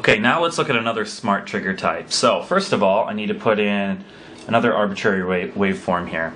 Okay, now let's look at another smart trigger type. So first of all, I need to put in another arbitrary wave waveform here.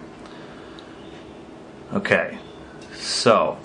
Okay, so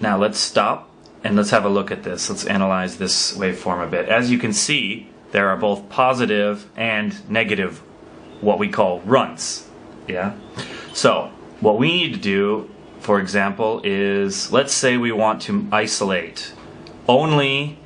now let's stop and let's have a look at this. Let's analyze this waveform a bit. As you can see, there are both positive and negative, what we call runts. Yeah? So, what we need to do, for example, is let's say we want to isolate only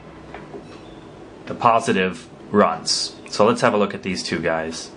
the positive runts. So let's have a look at these two guys.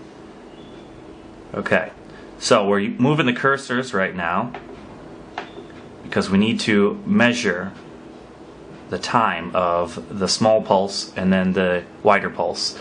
Okay, so we're moving the cursors right now because we need to measure the time of the small pulse and then the wider pulse.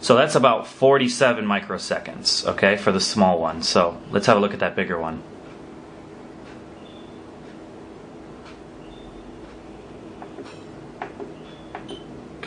So that's about 47 microseconds, okay, for the small one. So let's have a look at that bigger one.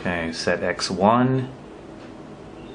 Okay, set X1.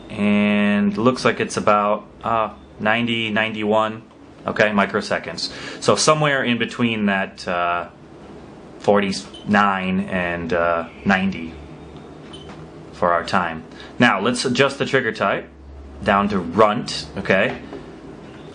And looks like it's about uh, 90, 91, okay, microseconds. So somewhere in between that uh, 49 and uh, 90 for our time. Now let's adjust the trigger type down to runt, okay?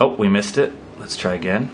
Oh, we missed it. Let's try again.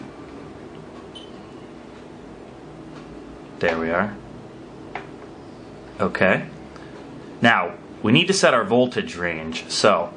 There we are. Okay. Now, we need to set our voltage range. So,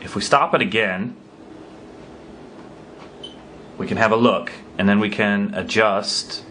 if we stop it again, we can have a look and then we can adjust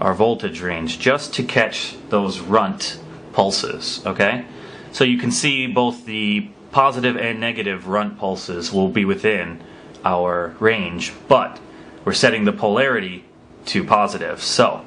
our voltage range just to catch those runt pulses, okay? So you can see both the positive and negative runt pulses will be within our range, but we're setting the polarity to positive. So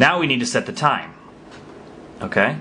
now we need to set the time, okay?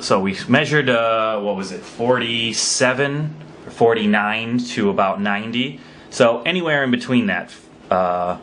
So we measured, uh, what was it, 47 or 49 to about 90. So anywhere in between that, uh,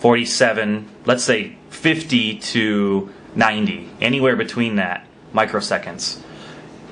47, let's say 50 to 90, anywhere between that microseconds.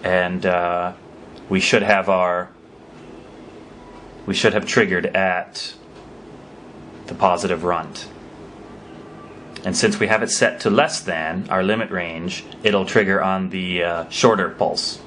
And uh, we should have our, we should have triggered at the positive runt. And since we have it set to less than our limit range, it'll trigger on the uh, shorter pulse.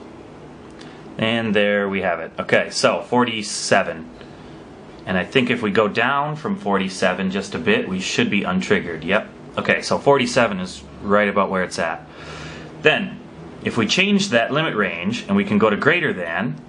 And there we have it. Okay, so 47. And I think if we go down from 47 just a bit, we should be untriggered. Yep. Okay, so 47 is right about where it's at. Then, if we change that limit range and we can go to greater than,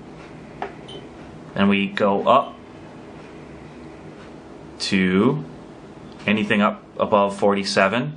and we go up to anything up above 47,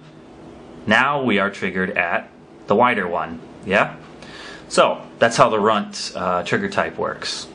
now we are triggered at the wider one. Yeah? So, that's how the runt uh, trigger type works.